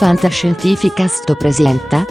Fantascientificast presenta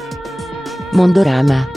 Mondorama.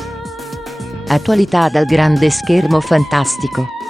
Attualità dal grande schermo fantastico.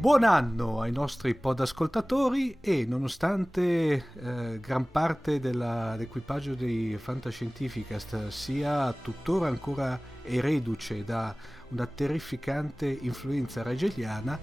Buon anno ai nostri podascoltatori e nonostante eh, gran parte della- dell'equipaggio di Fantascientificast sia tuttora ancora ereduce da una terrificante influenza regeliana,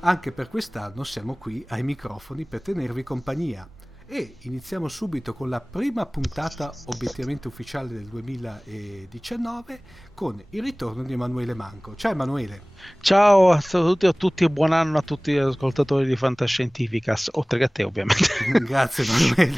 anche per quest'anno siamo qui ai microfoni per tenervi compagnia. E iniziamo subito con la prima puntata obiettivamente ufficiale del 2019 con il ritorno di Emanuele Manco. Ciao Emanuele. Ciao a tutti, a tutti e buon anno a tutti gli ascoltatori di Fantascientificas, oltre che a te ovviamente. Grazie Emanuele.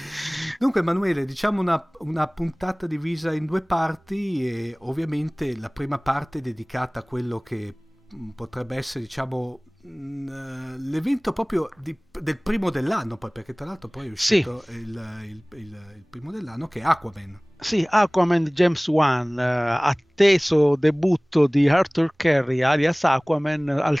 Dunque Emanuele, diciamo una, una puntata divisa in due parti e ovviamente la prima parte è dedicata a quello che mh, potrebbe essere diciamo l'evento proprio di- del primo dell'anno poi perché tra l'altro poi è Sì. uscito il, il- il- il primo dell'anno che è Aquaman. Sì, Aquaman James Wan, eh, atteso debutto di Arthur Curry alias Aquaman al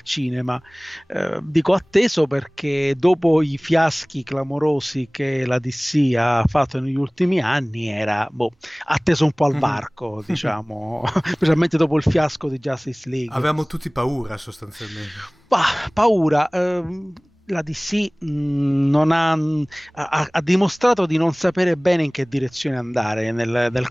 cinema. Eh, dico atteso perché dopo i fiaschi clamorosi che la DC ha fatto negli ultimi anni era boh, atteso un po' al Mhm. varco, diciamo, specialmente dopo il fiasco di Justice League. Avevamo tutti paura sostanzialmente. Bah, paura. ehm, la DC mh, non ha, ha- ha dimostrato di non sapere bene in che direzione andare nel, nel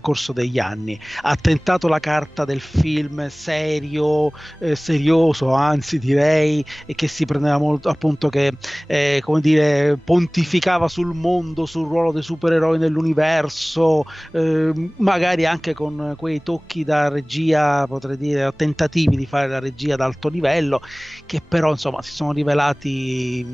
corso degli anni. Ha tentato la carta del film serio, eh, serioso, anzi direi, e che si prendeva molto appunto che, eh, come dire, pontificava sul mondo, sul ruolo dei supereroi nell'universo, eh, magari anche con quei tocchi da regia, potrei dire, tentativi di fare la regia ad alto livello che però insomma si sono rivelati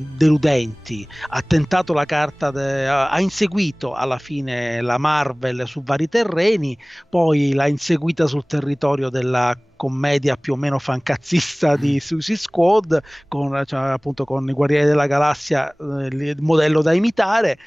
deludenti. Ha tentato la carta, de- ha inseguito alla fine la Marvel su vari terreni, poi l'ha inseguita sul territorio della commedia più o meno fancazzista di Suicide Squad con, cioè, appunto con i Guerrieri della Galassia eh, il modello da imitare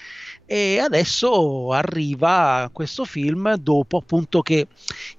e adesso arriva questo film dopo appunto che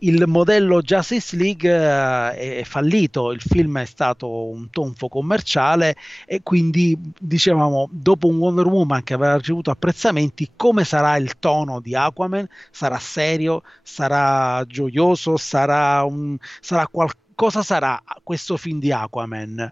il modello Justice League eh, è fallito, il film è stato un tonfo commerciale e quindi dicevamo dopo un Wonder Woman che aveva ricevuto apprezzamenti come sarà il tono di Aquaman? Sarà serio? Sarà gioioso? Sarà, un, sarà qualcosa? Cosa sarà questo film di Aquaman?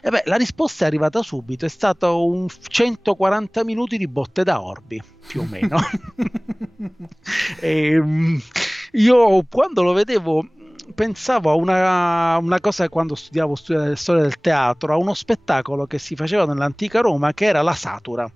E beh, la risposta è arrivata subito, è stato un 140 minuti di botte da orbi, più o meno. Ehm, io quando lo vedevo pensavo a una, una cosa quando studiavo studia- storia del teatro, a uno spettacolo che si faceva nell'antica Roma che era la satura.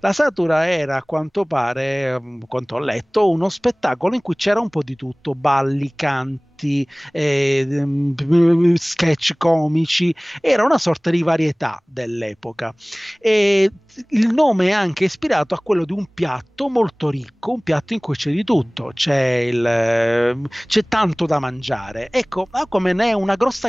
La satura era a quanto pare, ehm, quanto ho letto, uno spettacolo in cui c'era un po' di tutto, balli, canti. Eh, ehm, sketch comici era una sorta di varietà dell'epoca e il nome è anche ispirato a quello di un piatto molto ricco, un piatto in cui c'è di tutto, c'è, il, eh, c'è tanto da mangiare. Ecco, Aquaman è una grossa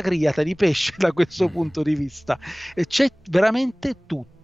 grigliata di pesce da questo punto di vista, c'è veramente tutto.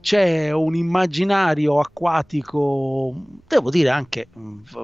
C'è un immaginario acquatico, devo dire anche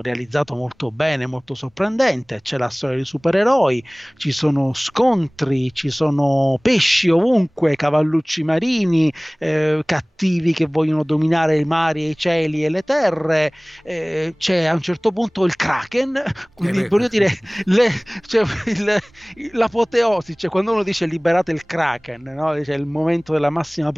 realizzato molto bene, molto sorprendente. C'è la storia dei supereroi, ci sono scontri, ci sono pesci ovunque, cavallucci marini, eh, cattivi che vogliono dominare i mari, i cieli e le terre. eh, c'è a un certo punto il Kraken, quindi beh, voglio dire le- cioè, il- l'apoteosi, cioè quando uno dice liberate il Kraken, no? Dice, è il momento della massima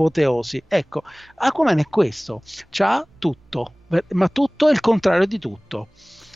apoteosi. Ecco, Aquaman è questo, c'ha tutto, ma tutto è il contrario di tutto,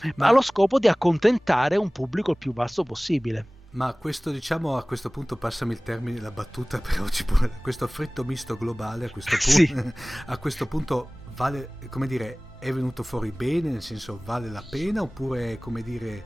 ma Ma- ha lo scopo di accontentare un pubblico il più vasto possibile. Ma questo, diciamo, a questo punto passami il termine, la battuta per oggi, questo fritto misto globale a questo punto, sì. a questo punto vale, come dire, è venuto fuori bene, nel senso vale la pena oppure, come dire,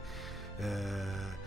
eh,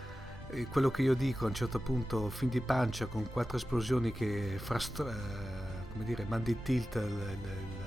quello che io dico a un certo punto, fin di pancia con quattro esplosioni che frastra, eh, come dire, mandi tilt il, il,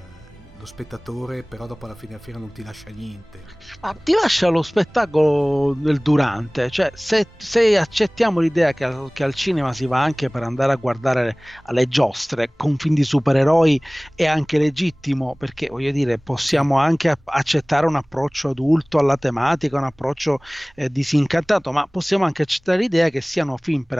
lo spettatore, però dopo alla fine a fiera non ti lascia niente. Ma ti lascia lo spettacolo del durante, cioè se, se accettiamo l'idea che che al, cinema si va anche per andare a guardare alle giostre con film di supereroi è anche legittimo, perché voglio dire, possiamo anche accettare un approccio adulto alla tematica, un approccio eh, disincantato, ma possiamo anche accettare l'idea che siano film per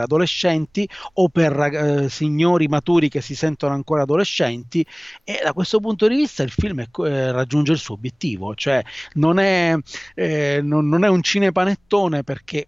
adolescenti o per eh, signori maturi che si sentono ancora adolescenti e da questo punto di vista il film eh, raggiunge il suo obiettivo, cioè non è, eh, non, non è un cinepanettone perché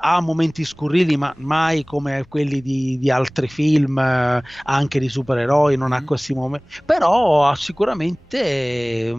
ha momenti scurrili, ma mai come quelli di, di altri film, eh, anche di supereroi, non ha mm. questi momenti. Però ha sicuramente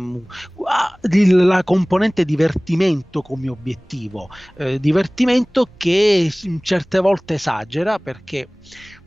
ha la componente divertimento come obiettivo, eh, divertimento che certe volte esagera perché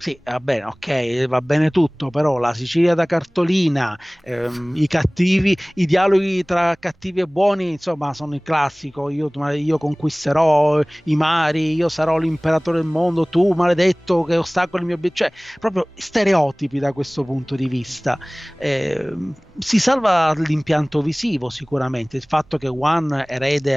sì, va bene, ok, va bene tutto, però la Sicilia da cartolina, ehm, i cattivi, i dialoghi tra cattivi e buoni, insomma, sono il classico. Io, io, conquisterò i mari, io sarò l'imperatore del mondo, tu maledetto che ostacoli il mio obiettivo. Cioè, proprio stereotipi da questo punto di vista. Eh, si salva l'impianto visivo sicuramente, il fatto che One erede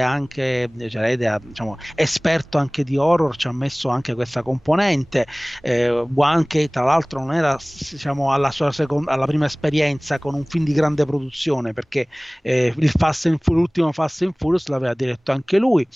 anche, cioè erede, diciamo, esperto anche di horror, ci ha messo anche questa componente. Eh, One che tra l'altro non era diciamo, alla sua seconda, alla prima esperienza con un film di grande produzione perché eh, Fast and, l'ultimo Fast and Furious l'aveva diretto anche lui.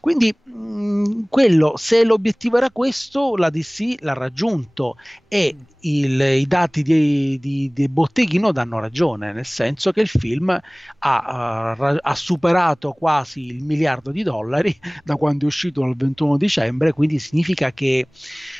Quindi mh, mm, quello se l'obiettivo era questo la DC l'ha raggiunto e il, i dati di, di, di, Botteghino danno ragione nel senso che il film ha, uh, ha superato quasi il miliardo di dollari da quando è uscito il 21 dicembre quindi significa che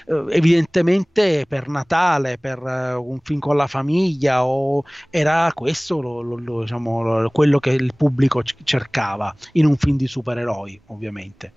uh, evidentemente per Natale, per uh, un film con la famiglia, o era questo lo, lo, lo, diciamo, quello che il pubblico cercava in un film di supereroi, ovviamente.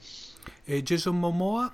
E Jason Momoa?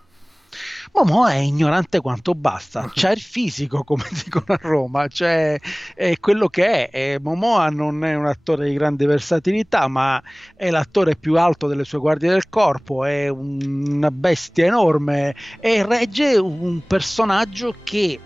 Momoa è ignorante quanto basta, c'è il fisico come dicono a Roma, cioè è quello che è. E Momoa non è un attore di grande versatilità, ma è l'attore più alto delle sue guardie del corpo, è una bestia enorme e regge un personaggio che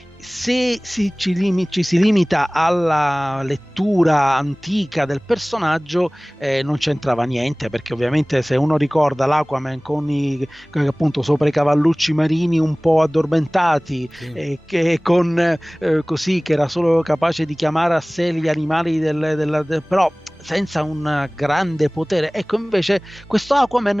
se si, ci, lim- ci, si limita alla lettura antica del personaggio eh, non c'entrava niente perché ovviamente se uno ricorda l'Aquaman con i appunto sopra i cavallucci marini un po' addormentati sì. eh, che con eh, così che era solo capace di chiamare a sé gli animali del, del, del però senza un grande potere. Ecco, invece, questo Aquaman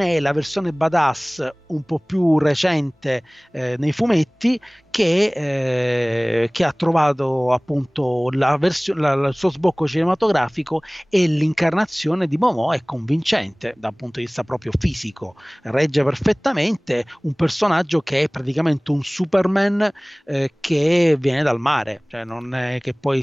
è la versione badass un po' più recente eh, nei fumetti che, eh, che, ha trovato appunto la versio- la, il suo sbocco cinematografico e l'incarnazione di Momo è convincente dal punto di vista proprio fisico, regge perfettamente un personaggio che è praticamente un Superman eh, che viene dal mare, cioè non è che poi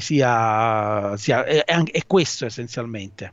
sia, sia è, è questo essenzialmente.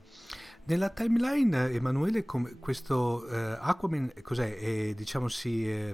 Nella timeline, Emanuele, questo eh, Aquaman, cos'è? Eh, diciamo si, eh,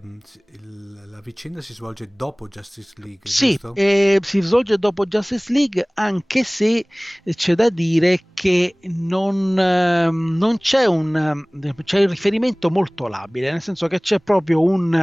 il, la vicenda si svolge dopo Justice League, Sì, eh, si svolge dopo Justice League, anche se c'è da dire che non, ehm, non c'è un c'è un riferimento molto labile, nel senso che c'è proprio un,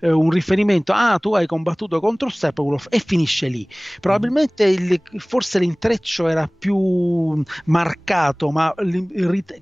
eh, un riferimento, ah, tu hai combattuto contro Steppenwolf e finisce lì. Probabilmente il, forse l'intreccio era più marcato, ma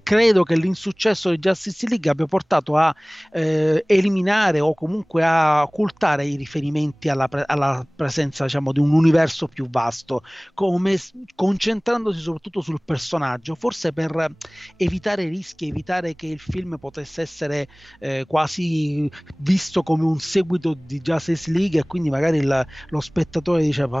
credo che l'insuccesso di Justice League abbia portato a eh, eliminare o comunque a occultare i riferimenti alla, pre- alla presenza diciamo, di un universo più vasto, come concentrandosi soprattutto sul personaggio, forse per evitare rischi, evitare che il film potesse essere eh, quasi visto come un seguito di Justice League e quindi magari il, lo spettatore diceva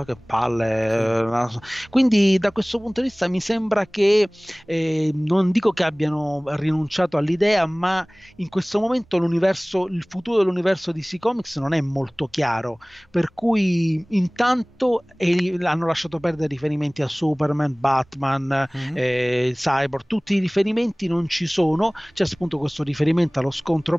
ah, che palle. Sì. Quindi da questo punto di vista mi sembra che eh, non non dico che abbiano rinunciato all'idea, ma in questo momento l'universo, il futuro dell'universo DC Comics non è molto chiaro, per cui intanto eh, hanno lasciato perdere riferimenti a Superman, Batman, mm-hmm. eh, Cyborg, tutti i riferimenti non ci sono, c'è appunto questo riferimento allo scontro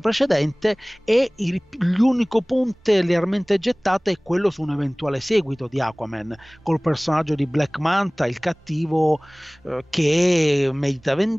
precedente e il, l'unico punto lealmente gettato è quello su un eventuale seguito di Aquaman col personaggio di Black Manta, il cattivo eh, che medita vendetta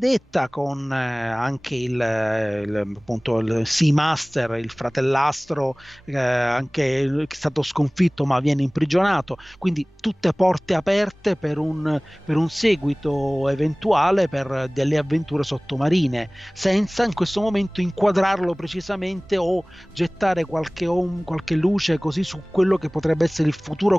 con eh, anche il, il, appunto il Sea Master, il fratellastro eh, anche che è stato sconfitto ma viene imprigionato, quindi tutte porte aperte per un, per un seguito eventuale per delle avventure sottomarine, senza in questo momento inquadrarlo precisamente o gettare qualche, qualche luce così su quello che potrebbe essere il futuro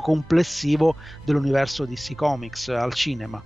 complessivo dell'universo DC Comics al cinema.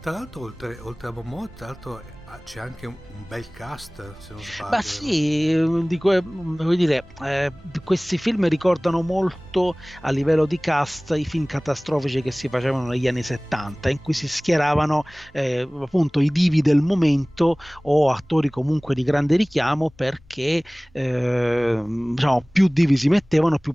Tra l'altro, oltre, oltre a Momot, tra l'altro c'è anche un, bel cast, se non sbaglio. Ma sì, dico, eh, vuol dire, eh, questi film ricordano molto a livello di cast i film catastrofici che si facevano negli anni 70, in cui si schieravano eh, appunto i divi del momento o attori comunque di grande richiamo perché eh, diciamo, più divi si mettevano, più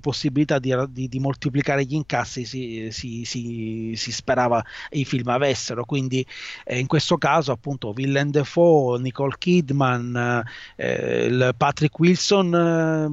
possibilità di, di, di moltiplicare gli incassi si, si, si, si, sperava i film avessero. Quindi eh, in questo caso appunto Villain Defoe, Nicole Kidman, eh, Patrick Wilson,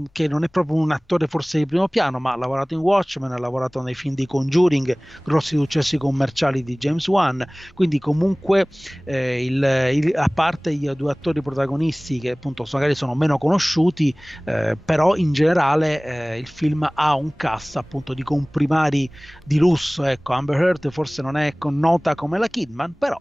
eh, che non è proprio un attore forse di primo piano, ma ha lavorato in Watchmen, ha lavorato nei film di Conjuring, grossi successi commerciali di James Wan, quindi comunque eh, il, il, a parte i due attori protagonisti che appunto magari sono meno conosciuti, eh, però in generale eh, il film ha un cast appunto di comprimari di lusso, ecco, Amber Heard forse non è nota come la Kidman, però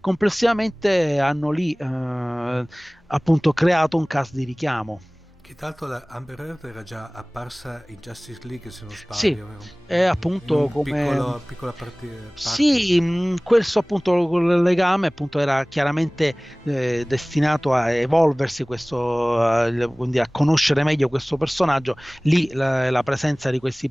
complessivamente hanno lì eh, appunto creato un cast di richiamo. Che tra l'altro la Amber Heard era già apparsa in Justice League se non sbaglio. Sì, è appunto come... Piccolo, piccola parte, parte. Sì, questo appunto il legame appunto era chiaramente eh, destinato a evolversi, questo, a, a, conoscere meglio questo personaggio. Lì la, la, presenza di questi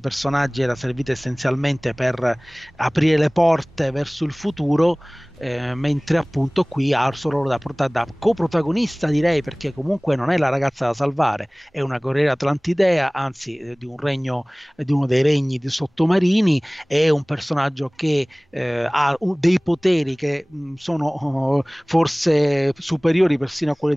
personaggi era servita essenzialmente per aprire le porte verso il futuro eh, mentre appunto qui ha solo da, da coprotagonista direi perché comunque non è la ragazza da salvare è una guerriera atlantidea anzi eh, di un regno di uno dei regni di sottomarini è un personaggio che eh, ha un, dei poteri che mh, mm, sono uh, forse superiori persino a quelli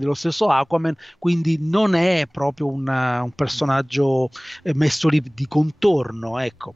dello stesso Aquaman quindi non è proprio una, un personaggio eh, messo lì di contorno ecco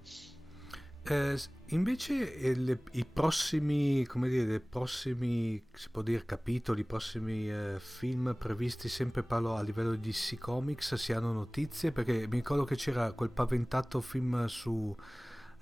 Invece eh, i prossimi, come dire, i prossimi, si può dire, capitoli, i prossimi eh, film previsti, sempre parlo a livello di DC Comics, si hanno notizie? Perché mi ricordo che c'era quel paventato film su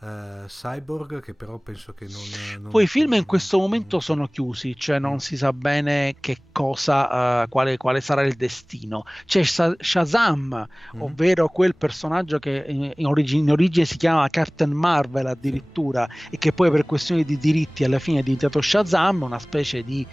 uh, Cyborg che però penso che non, non poi i film in questo momento sono chiusi cioè non mm. si sa bene che cosa uh, quale, quale, sarà il destino c'è Shazam mm. ovvero quel personaggio che in, in, origine, in, origine, si chiama Captain Marvel addirittura e che poi per questioni di diritti alla fine è diventato Shazam una specie di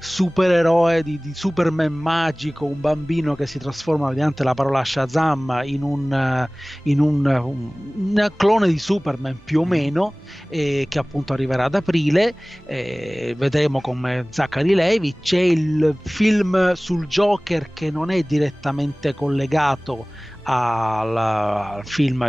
supereroe di, di Superman magico un bambino che si trasforma mediante la parola Shazam in un, in un, un, un clone di Superman Superman più o meno, eh, che appunto arriverà ad aprile. Eh, vedremo come Zachary Levi. C'è il film sul Joker che non è direttamente collegato al, al film,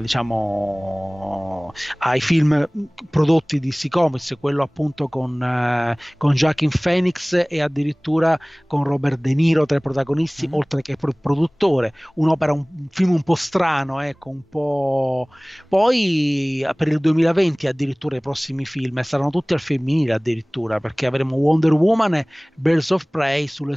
diciamo, ai film prodotti di DC Comics, quello appunto con, eh, con Joaquin Phoenix e addirittura con Robert De Niro tra i protagonisti, mm. oltre che pro- produttore. Un'opera, un, un, film un po' strano, ecco, un po'. Poi per il 2020 addirittura i prossimi film saranno tutti al femminile addirittura, perché avremo Wonder Woman e Birds of Prey sulle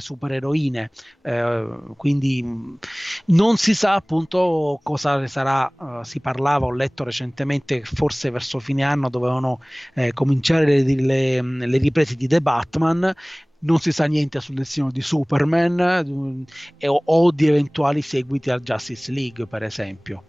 supereroine. Eh, quindi non si sa appunto appunto cosa sarà, uh, si parlava, ho letto recentemente che forse verso fine anno dovevano eh, cominciare le, le, le riprese di The Batman non si sa niente sul destino di Superman eh, o, o, di eventuali seguiti al Justice League, per esempio.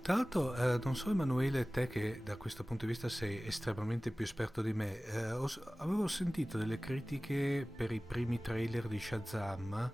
Tra l'altro, eh, non so Emanuele, te che da questo punto di vista sei estremamente più esperto di me, eh, ho, avevo sentito delle critiche per i primi trailer di Shazam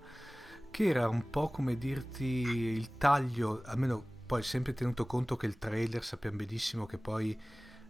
che era un po' come dirti il taglio, almeno poi sempre tenuto conto che il trailer sappiamo benissimo che poi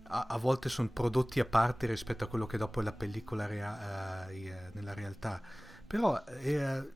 a, a volte sono prodotti a parte rispetto a quello che dopo è la pellicola rea- uh, nella realtà, però uh,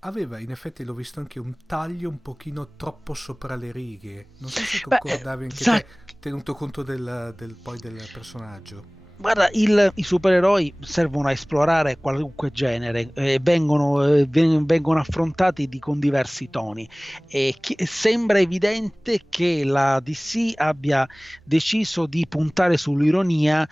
aveva in effetti l'ho visto anche un taglio un pochino troppo sopra le righe. Non so se concordavi anche Beh, te tenuto conto del, del, poi del personaggio Guarda, il, i supereroi servono a esplorare qualunque genere, eh, vengono, eh, vengono, affrontati di, con diversi toni. E chi, sembra evidente che la DC abbia deciso di puntare sull'ironia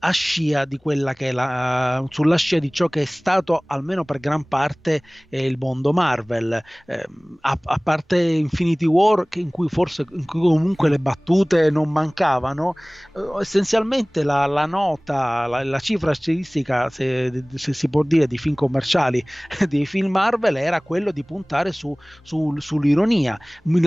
a scia di quella che è la, sulla scia di ciò che è stato almeno per gran parte eh, il mondo Marvel. Eh, a, a, parte Infinity War in cui forse in cui comunque le battute non mancavano eh, essenzialmente la, la nota la, la, cifra stilistica se, se, si può dire di film commerciali dei film Marvel era quello di puntare su, su, sull'ironia in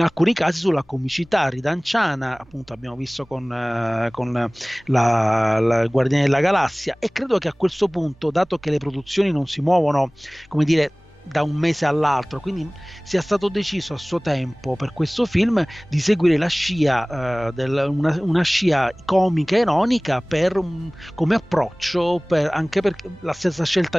alcuni casi sulla comicità ridanciana. Appunto abbiamo visto con, uh, con la, la Guardiani della Galassia e credo che a questo punto, dato che le produzioni non si muovono, come dire, da un mese all'altro, quindi sia stato deciso a suo tempo per questo film di seguire la scia, uh, del, una, una, scia comica e ironica per un, come approccio, per, anche per la stessa scelta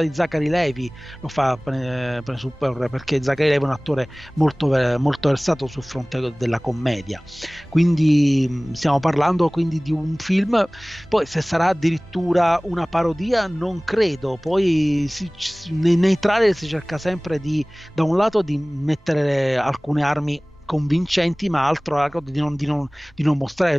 di Zachary Levi lo fa eh, per, perché Zachary Levi è un attore molto, molto versato sul fronte della commedia, quindi stiamo parlando quindi di un film, poi se sarà addirittura una parodia non credo, poi si, nei, nei trailer si cerca sempre sempre di, da un lato, di mettere alcune armi convincenti, ma altro di non, di, non, di non, mostrare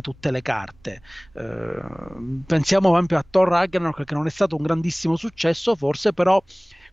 tutte le carte. Eh, pensiamo esempio a Thor Ragnarok, che non è stato un grandissimo successo, forse però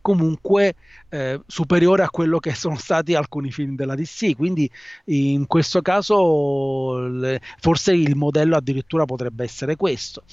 comunque eh, superiore a quello che sono stati alcuni film della DC. Quindi in questo caso le, forse il modello addirittura potrebbe essere questo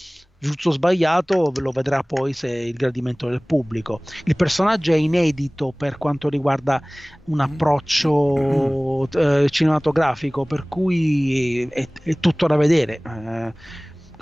giusto o sbagliato lo vedrà poi se il gradimento del pubblico. Il personaggio è inedito per quanto riguarda un mm. approccio eh, cinematografico, per cui è, è, tutto da vedere eh,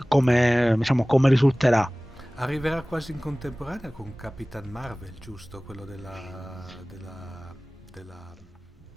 come, diciamo, come risulterà. Arriverà quasi in contemporanea con Capitan Marvel, giusto? Quello della, della, della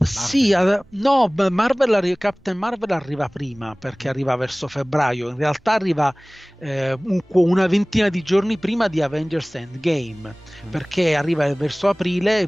sì, no, Marvel, Captain Marvel arriva prima perché arriva verso febbraio, in realtà arriva eh, un, una ventina di giorni prima di Avengers Endgame mm. perché arriva verso aprile,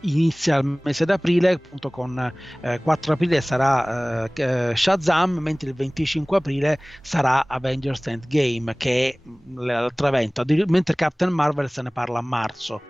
inizia il mese d'aprile, appunto con eh, 4 aprile sarà eh, eh, Shazam, mentre il 25 aprile sarà Avengers Endgame che è l'altro evento, mentre Captain Marvel se ne parla a marzo.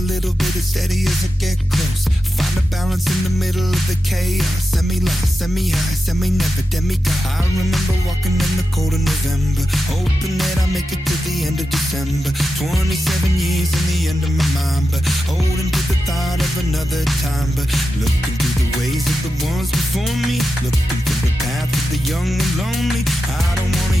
Little bit as steady as I get close. Find a balance in the middle of the chaos. Semi lost, semi high, semi never demigod. I remember walking in the cold of November, hoping that I make it to the end of December. 27 years in the end of my mind, but holding to the thought of another time. But looking through the ways of the ones before me, looking through the path of the young and lonely. I don't wanna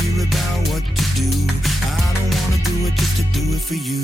hear about what to do. I don't wanna do it just to do it for you.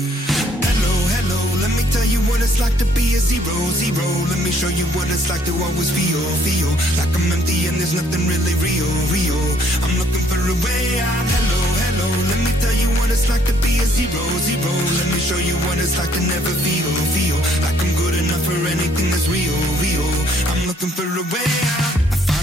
Hello, hello, let me tell you what it's like to be a zero, zero. Let me show you what it's like to always feel, feel like I'm empty and there's nothing really real, real. I'm looking for a way out. Hello, hello, let me tell you what it's like to be a zero, zero. Let me show you what it's like to never feel, feel like I'm good enough for anything that's real, real. I'm looking for a way out.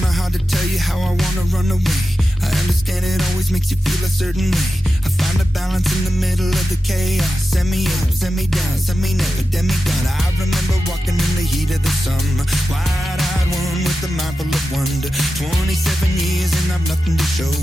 I find hard to tell you how I wanna run away. I understand it always makes you feel a certain way. I find a balance in the middle of the chaos. Send me up, send me down, send me never demigod. I remember walking in the heat of the summer. Wide-eyed one with a mind full of wonder. 27 years and I've nothing to show.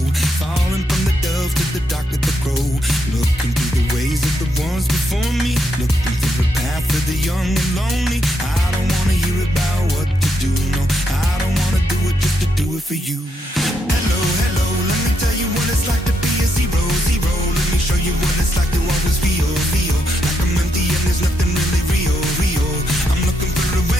Falling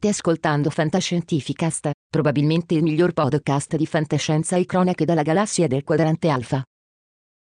State ascoltando Fantascientificast, probabilmente il miglior podcast di fantascienza e cronache dalla galassia del quadrante alfa.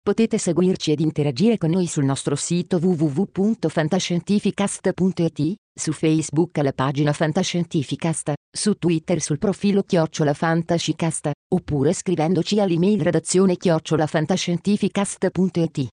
Potete seguirci ed interagire con noi sul nostro sito www.fantascientificast.it, su Facebook alla pagina Fantascientificast, su Twitter sul profilo Chiocciola Fantascicast, oppure scrivendoci all'email redazione chiocciolafantascientificast.it.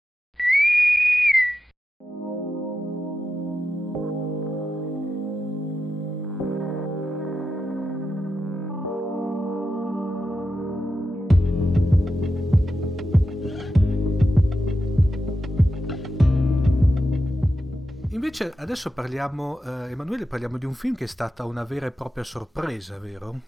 Invece adesso parliamo, eh, Emanuele, parliamo di un film che è stata una vera e propria sorpresa, vero?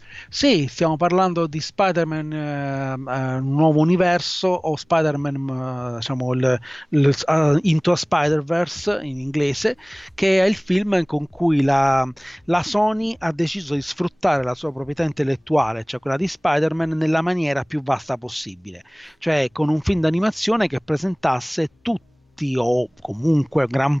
Sì, stiamo parlando di Spider-Man eh, uh, Nuovo Universo o Spider-Man, uh, diciamo, il, il, uh, Into a Spider-Verse in inglese, che è il film con cui la, la, Sony ha deciso di sfruttare la sua proprietà intellettuale, cioè quella di Spider-Man, nella maniera più vasta possibile, cioè con un film d'animazione che presentasse tutti tutti o comunque gran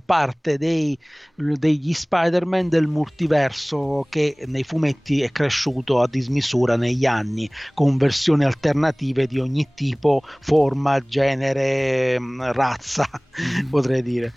parte dei, degli Spider-Man del multiverso che nei fumetti è cresciuto a dismisura negli anni con versioni alternative di ogni tipo, forma, genere, mm, razza, mm. potrei dire.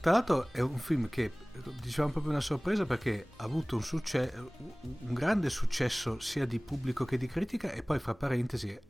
Tra l'altro è un film che diciamo proprio una sorpresa perché ha avuto un, succe- un, grande successo sia di pubblico che di critica e poi fra parentesi eh,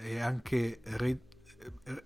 è anche re-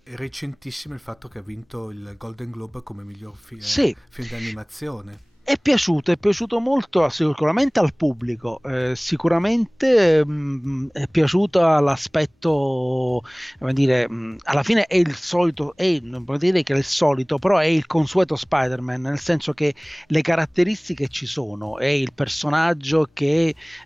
recentissimo il fatto che ha vinto il Golden Globe come miglior fi- sì. film d'animazione è piaciuto, è piaciuto molto sicuramente al pubblico, eh, sicuramente mh, mm, è piaciuto all'aspetto, come dire, mh, mm, alla fine è il solito, è, non potete dire che è il solito, però è il consueto Spider-Man, nel senso che le caratteristiche ci sono, è il personaggio che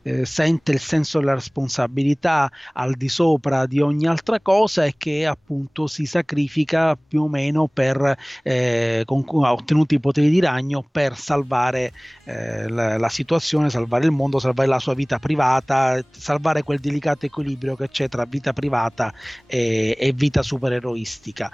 eh, sente il senso della responsabilità al di sopra di ogni altra cosa e che appunto si sacrifica più o meno per, eh, con, ha ottenuto i poteri di ragno per salvare salvare eh, la, la, situazione, salvare il mondo, salvare la sua vita privata, salvare quel delicato equilibrio che c'è tra vita privata e, e vita supereroistica.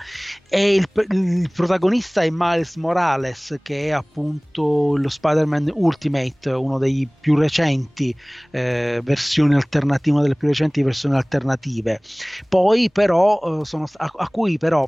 E il, il, protagonista è Miles Morales, che è appunto lo Spider-Man Ultimate, uno dei più recenti eh, versioni alternative, una delle più recenti versioni alternative. Poi però, eh, sono, a, a cui però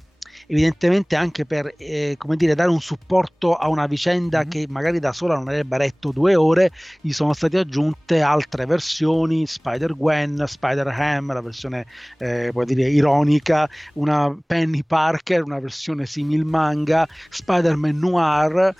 evidentemente anche per eh, come dire, dare un supporto a una vicenda mm-hmm. che magari da sola non avrebbe retto due ore, gli sono state aggiunte altre versioni, Spider-Gwen, Spider-Ham, la versione eh, dire ironica, una Penny Parker, una versione simil manga, Spider-Man Noir,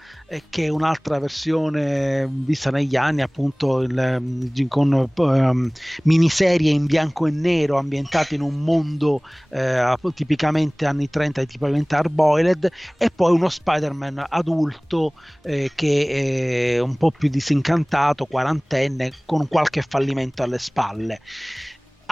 che è un'altra versione vista negli anni appunto il, con um, miniserie in bianco e nero ambientate in un mondo eh, tipicamente anni 30 tipicamente hard e poi uno Spider-Man adulto eh, che è un po' più disincantato, quarantenne, con qualche fallimento alle spalle.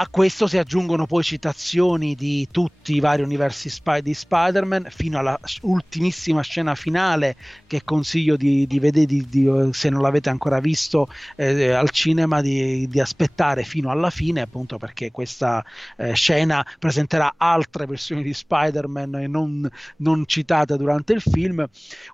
A questo si aggiungono poi citazioni di tutti i vari universi spy- di Spider-Man fino alla ultimissima scena finale che consiglio di, di vedere di, di, se non l'avete ancora visto eh, al cinema di, aspettare fino alla fine appunto perché questa eh, scena presenterà altre versioni di Spider-Man non, non citate durante il film.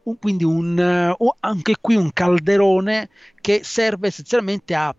Un, quindi un, uh, anche qui un calderone che serve essenzialmente a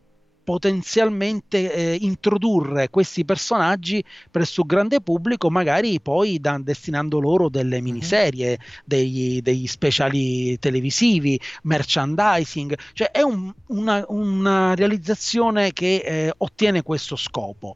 potenzialmente eh, introdurre questi personaggi presso il grande pubblico, magari poi da, destinando loro delle mhm. miniserie, degli, degli speciali televisivi, merchandising, cioè è un, una, una, realizzazione che eh, ottiene questo scopo.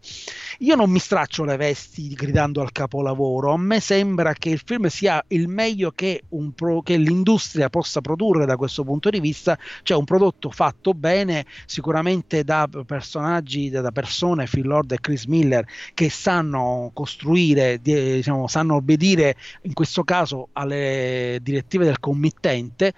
Io non mi straccio le vesti gridando al capolavoro, a me sembra che il film sia il meglio che, pro, che l'industria possa produrre da questo punto di vista, cioè un prodotto fatto bene, sicuramente da personaggi, da persone, Phil Lord e Chris Miller, che sanno costruire, diciamo, sanno obbedire in questo caso alle direttive del committente,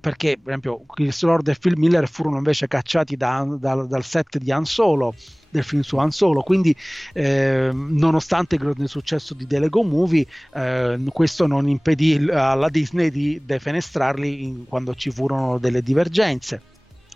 perché per esempio Chris Lord e Phil Miller furono invece cacciati da, da, dal set di Han Solo del film su Han Solo. Quindi eh, nonostante il grande successo di The Lego Movie eh, questo non impedì alla Disney di defenestrarli in, quando ci furono delle divergenze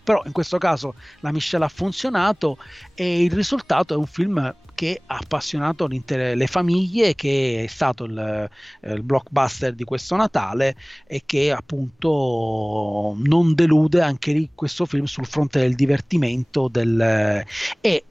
Però in questo caso la miscela ha funzionato e il risultato è un film che ha appassionato le famiglie, che è stato il, eh, il, blockbuster di questo Natale e che appunto non delude anche lì questo film sul fronte del divertimento del, e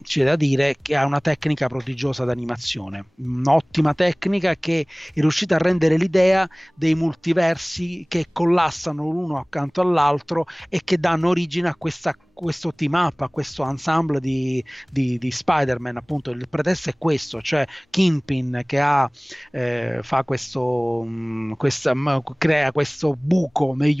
c'è da dire che ha una tecnica prodigiosa d'animazione, un'ottima tecnica che è riuscita a rendere l'idea dei multiversi che collassano l'uno accanto all'altro e che danno origine a questa questo team up, a questo ensemble di, di, di, Spider-Man, appunto il pretesto è questo, cioè Kingpin che ha, eh, fa questo, mh, mm, questa, mh, crea questo buco negli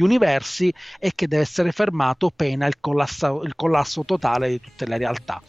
universi e che deve essere fermato pena il collasso, il collasso totale di tutte le realtà.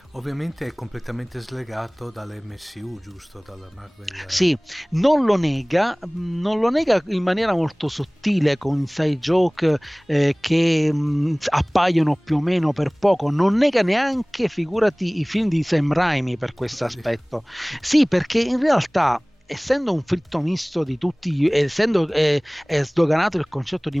Ovviamente è completamente slegato dall'MCU, giusto? Dalla Marvel. Sì, non lo nega, non lo nega in maniera molto sottile con inside joke eh, che mh, mm, appaiono più o meno per poco. Non nega neanche, figurati, i film di Sam Raimi per questo aspetto. Sì, perché in realtà essendo un fritto misto di tutti, essendo eh, è sdoganato il concetto di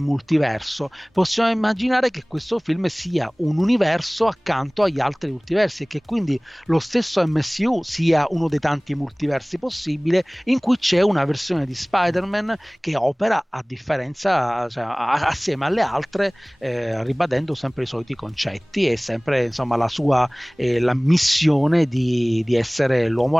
multiverso, possiamo immaginare che questo film sia un universo accanto agli altri multiversi e che quindi lo stesso MCU sia uno dei tanti multiversi possibili in cui c'è una versione di Spider-Man che opera a differenza, cioè, assieme alle altre, eh, ribadendo sempre i soliti concetti e sempre insomma la sua eh, la missione di, di essere l'uomo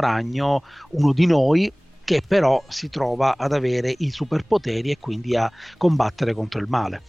ragno, uno di noi che però si trova ad avere i superpoteri e quindi a combattere contro il male.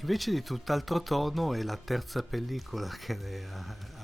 Invece di tutt'altro tono è la terza pellicola che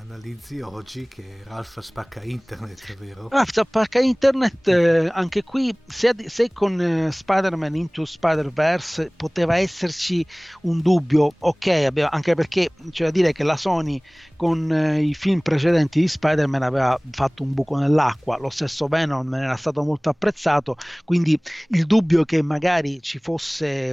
analizzi oggi che Ralph spacca internet, vero? Ralph spacca internet, eh, anche qui se, se con eh, Spider-Man Into Spider-Verse poteva esserci un dubbio, ok, abbiamo, anche perché c'è da dire che la Sony con eh, i film precedenti di Spider-Man aveva fatto un buco nell'acqua, lo stesso Venom era stato molto apprezzato, quindi il dubbio che magari ci fosse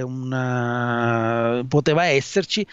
un... Uh, poteva esserci,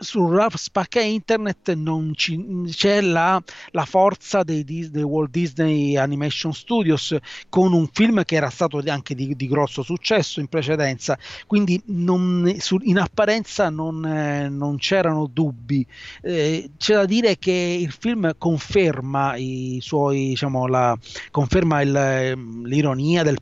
eh, su Ralph Spacca Internet non ci, c'è la, la forza dei, dei, Walt Disney Animation Studios con un film che era stato anche di, di grosso successo in precedenza, quindi non, su, in apparenza non, eh, non c'erano dubbi. Eh, c'è da dire che il film conferma i suoi, diciamo, la, conferma il, l'ironia del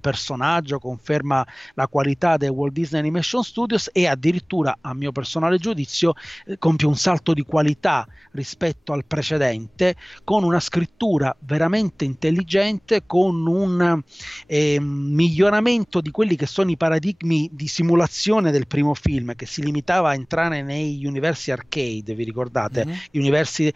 personaggio, conferma la qualità dei Walt Disney Animation Studios e addirittura, a mio personale giudizio, compie un salto di qualità rispetto al precedente con una scrittura veramente intelligente, con un eh, miglioramento di quelli che sono i paradigmi di simulazione del primo film che si limitava a entrare negli universi arcade, vi ricordate? Mm-hmm. Universi,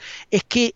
e che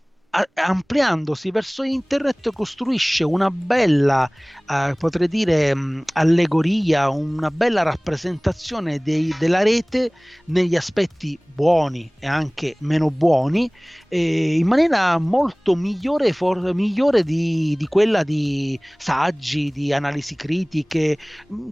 ampliandosi verso internet costruisce una bella, eh, potrei dire, mh, allegoria, una bella rappresentazione dei, della rete negli aspetti buoni e anche meno buoni, eh, in maniera molto migliore, for- migliore di, di, quella di saggi, di analisi critiche,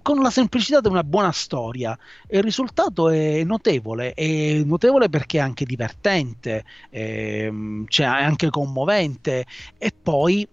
con la semplicità di una buona storia. Il risultato è notevole, è notevole perché è anche divertente, eh, cioè anche commovente e poi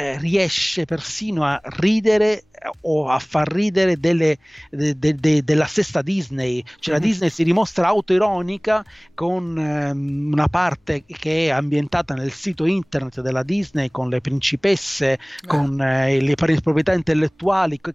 eh, riesce persino a ridere o a far ridere delle, de, de, de, della stessa Disney, cioè mm-hmm. la Disney si dimostra autoironica con ehm, una parte che è ambientata nel sito internet della Disney con le principesse, eh. con eh, le proprietà intellettuali, che,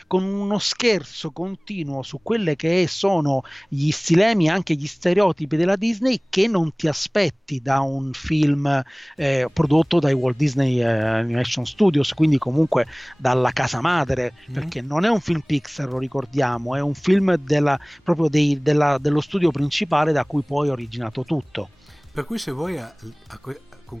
con uno scherzo continuo su quelle che sono gli stilemi, anche gli stereotipi della Disney che non ti aspetti da un film eh, prodotto dai Walt Disney eh, Animation Studios, quindi comunque dalla casa madre, mm-hmm. perché non è un film Pixar, lo ricordiamo, è un film della, proprio dei, della, dello studio principale da cui poi è originato tutto. Per cui se vuoi a, a, con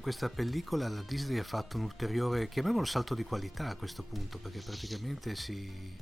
questa pellicola la Disney ha fatto un ulteriore, chiamiamolo salto di qualità a questo punto, perché praticamente si...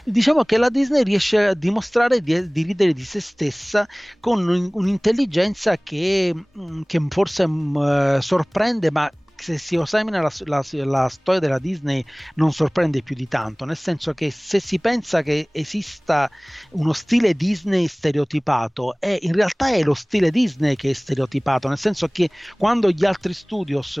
Diciamo che la Disney riesce a dimostrare di, di ridere di se stessa con un'intelligenza che, mm, che forse uh, sorprende, ma se si esamina la, la, la, storia della Disney non sorprende più di tanto, nel senso che se si pensa che esista uno stile Disney stereotipato, è, in realtà è lo stile Disney che è stereotipato, nel senso che quando gli altri studios,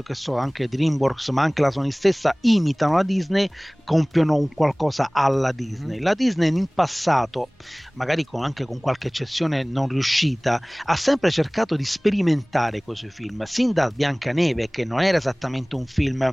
che so anche DreamWorks ma anche la Sony stessa, imitano la Disney, compiono un qualcosa alla Disney. Mm. La Disney in passato, magari con, anche con qualche eccezione non riuscita, ha sempre cercato di sperimentare quei suoi film, sin da Biancaneve, che non era esattamente un film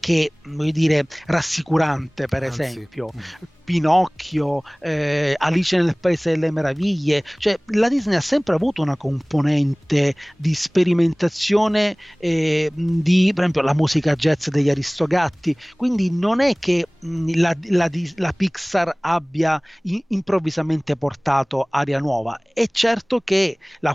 che, voglio dire, rassicurante, per Anzi. esempio. Mm. Pinocchio, eh, Alice nel Paese delle Meraviglie, cioè la Disney ha sempre avuto una componente di sperimentazione eh, di, per esempio, la musica jazz degli Aristogatti, quindi non è che mh, la, la, la, Pixar abbia in, improvvisamente portato aria nuova, è certo che la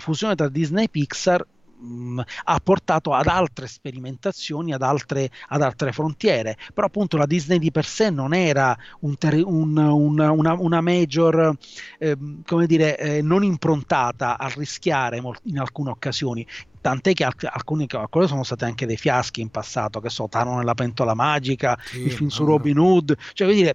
fusione tra Disney e Pixar mh, ha portato ad altre sperimentazioni, ad altre, ad altre, frontiere. Però appunto la Disney di per sé non era un ter- un, un, una, una, major, eh, come dire, eh, non improntata a rischiare in alcune occasioni. Tant'è che alc- alcuni alcune sono stati anche dei fiaschi in passato che so Tano nella pentola magica sì, il film su Robin Hood. Cioè vuol dire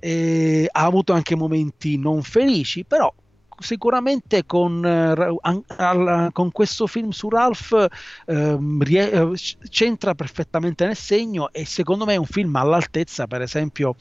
eh, ha avuto anche momenti non felici però sicuramente con, al, con, questo film su Ralph uh, rie- c'entra perfettamente nel segno e secondo me è un film all'altezza, per esempio,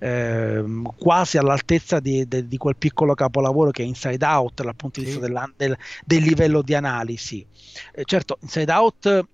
uh, quasi all'altezza di, de, di, quel piccolo capolavoro che è Inside Out dal punto di vista sì. del, del, livello di analisi. Eh, certo, Inside Out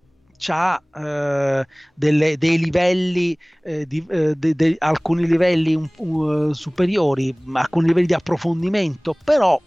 ha eh, delle, dei livelli, eh, di, eh, de, de, alcuni livelli un, uh, superiori, alcuni livelli di approfondimento, però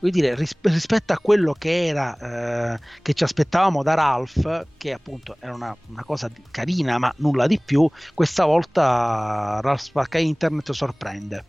dire ris- rispetto a quello che era eh, che ci aspettavamo da Ralph che appunto era una, una, cosa carina ma nulla di più questa volta Ralph Spacca Internet sorprende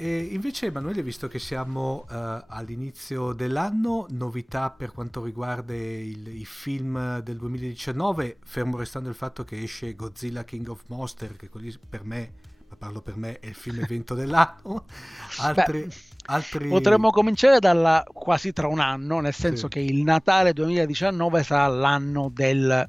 e invece Emanuele, visto che siamo uh, all'inizio dell'anno, novità per quanto riguarda il, i film del 2019, fermo restando il fatto che esce Godzilla King of Monster, che per me, ma parlo per me, è il film evento dell'anno. Altri, Beh, altri... Potremmo cominciare dalla quasi tra un anno, nel senso sì. che il Natale 2019 sarà l'anno del...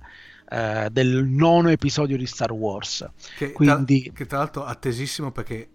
Uh, del nono episodio di Star Wars. Che, Quindi... tra, che tra l'altro attesissimo perché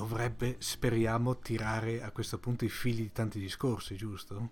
dovrebbe, speriamo, tirare a questo punto i fili di tanti discorsi, giusto?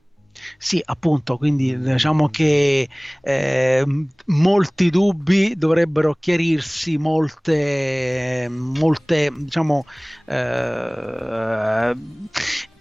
Sì, appunto, quindi diciamo che eh, molti dubbi dovrebbero chiarirsi, molte, molte diciamo, eh,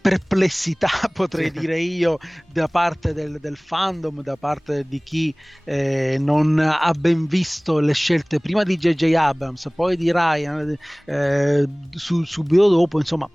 perplessità, potrei dire io, da parte del, del, fandom, da parte di chi eh, non ha ben visto le scelte prima di J.J. Abrams, poi di Ryan, eh, su, subito dopo, insomma,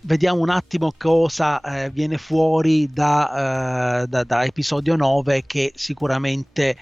vediamo un attimo cosa eh, viene fuori da, eh, da, da, episodio 9 che sicuramente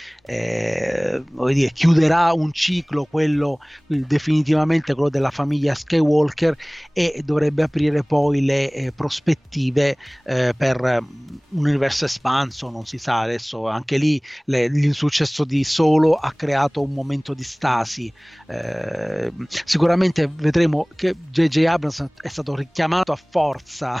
eh, dire, chiuderà un ciclo, quello definitivamente quello della famiglia Skywalker e dovrebbe aprire poi le eh, prospettive eh, per un universo espanso, non si sa adesso, anche lì le, l'insuccesso di Solo ha creato un momento di stasi. Eh, sicuramente vedremo che J.J. Abrams è stato richiamato a forza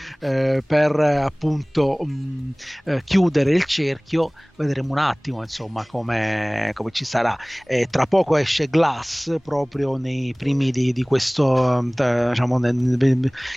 eh, per appunto mh, mm, eh, chiudere il cerchio, vedremo un attimo insomma come, come ci sarà. Eh, tra poco esce Glass proprio nei primi di, di questo, eh, diciamo,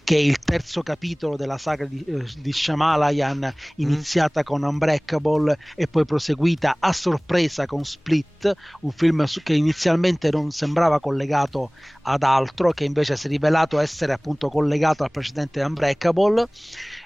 che è il terzo capitolo della saga di, eh, di Shamalayan mm. iniziata mm. con Unbreakable e poi proseguita a sorpresa con Split, un film che inizialmente non sembrava collegato ad altro, che invece si è rivelato essere appunto collegato al precedente Unbreakable.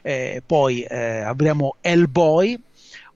Eh, poi eh, avremo Hellboy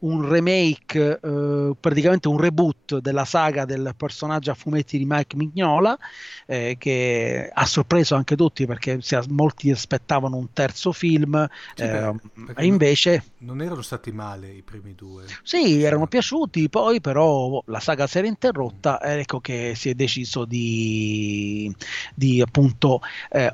un remake, eh, praticamente un reboot della saga del personaggio a fumetti di Mike Mignola, eh, che ha sorpreso anche tutti perché molti aspettavano un terzo film, sì, eh, e invece... Non erano stati male i primi due. Sì, erano piaciuti, poi però boh, la saga si era interrotta e ecco che si è deciso di, di appunto eh,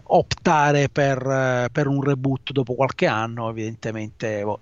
optare per, per, un reboot dopo qualche anno, evidentemente boh,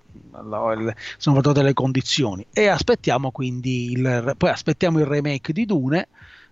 sono venute le condizioni. E aspettiamo quindi il, poi aspettiamo il remake di Dune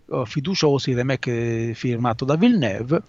uh, fiduciosi il remake firmato da Villeneuve.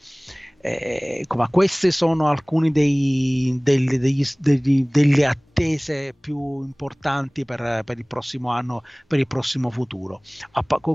Eh, ma questi sono alcuni dei, degli, degli, degli, degli, attese più importanti per, per, il prossimo anno, per il prossimo futuro,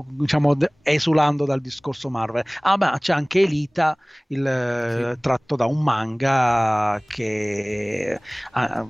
diciamo esulando dal discorso Marvel. Ah, ma c'è anche Elita, il, sì. tratto da un manga che ah,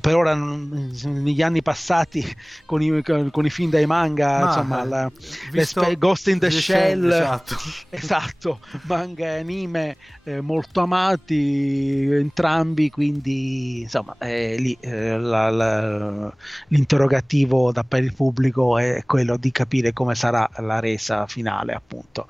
per ora negli anni passati con i, con i film dai manga, ma, insomma, la, visto, Ghost in the, the Shell, esatto. esatto, manga e anime eh, molto amati entrambi, quindi insomma eh, lì, eh, la, la, l'interrogativo da per il pubblico è quello di capire come sarà la resa finale appunto.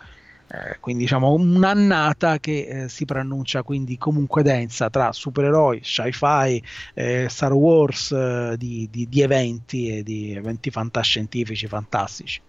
Eh, quindi diciamo un'annata che eh, si preannuncia quindi comunque densa tra supereroi, sci-fi, eh, Star Wars, eh, di, di, di, eventi e di eventi fantascientifici fantastici.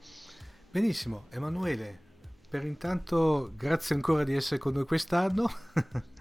Benissimo, Emanuele, per intanto grazie ancora di essere con noi quest'anno.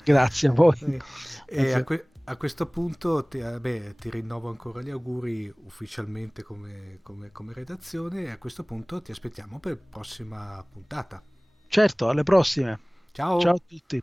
Grazie a voi. e a, que- a, questo punto ti, eh, beh, ti, rinnovo ancora gli auguri ufficialmente come, come, come redazione e a questo punto ti aspettiamo per la prossima puntata. Certo, alle prossime. Ciao. Ciao a tutti.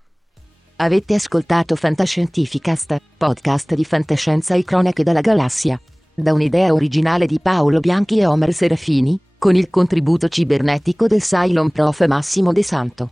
Avete ascoltato Fantascientificast, podcast di fantascienza e cronache dalla galassia. Da un'idea originale di Paolo Bianchi e Omer Serafini, con il contributo cibernetico del Cylon Prof Massimo De Santo.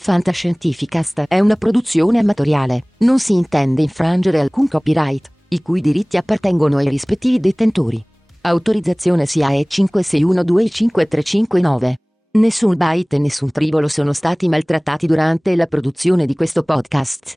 Fantascientificast è una produzione amatoriale, non si intende infrangere alcun copyright, i cui diritti appartengono ai rispettivi detentori. Autorizzazione SIAE 56125359. Nessun byte e nessun tribolo sono stati maltrattati durante la produzione di questo podcast.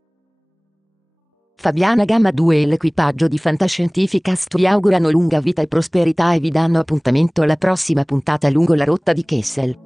Fabiana Gamma 2 e l'equipaggio di Fantascientificast vi augurano lunga vita e prosperità e vi danno appuntamento alla prossima puntata lungo la rotta di Kessel.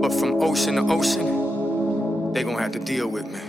They tried to get rid of me. But from ocean to ocean, they gonna have to deal with me.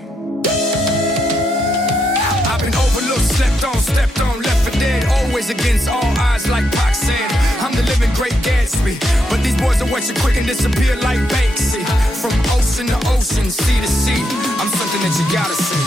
I've been overlooked, slept on, stepped on, left for dead. Always against all odds, like Pac said. I'm the living great Gatsby. But these boys will watch you quick and disappear like Banksy. From ocean to ocean, sea to sea. I'm something that you gotta see.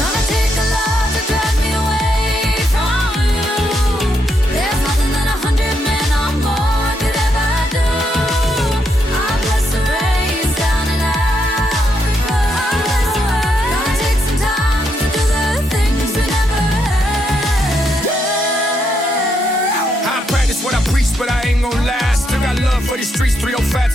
Gonna take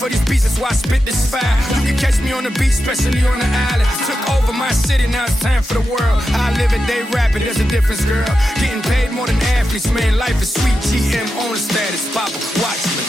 for these beats, that's why I spit this fire. You can catch me on the beach, especially on the island. Took over my city, now it's time for the world. I live it, they rapping, there's a difference, girl. Getting paid more than athletes, man. Life is sweet. GM on the status, Papa, watch me.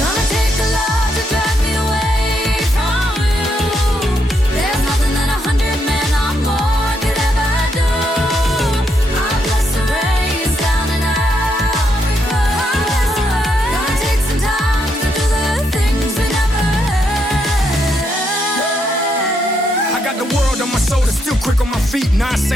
Gonna take a lot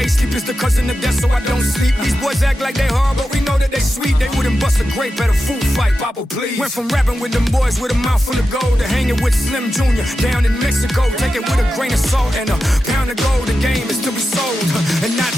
Say sleep is the cousin of death, so I don't sleep. These boys act like they hard, but we know that they sweet. They wouldn't bust a grape at a food fight, Papa, please. Went from rapping with them boys with a mouth full of gold to hanging with Slim Jr. down in Mexico. Take it with a grain of salt and a pound of gold. The game is to be sold and not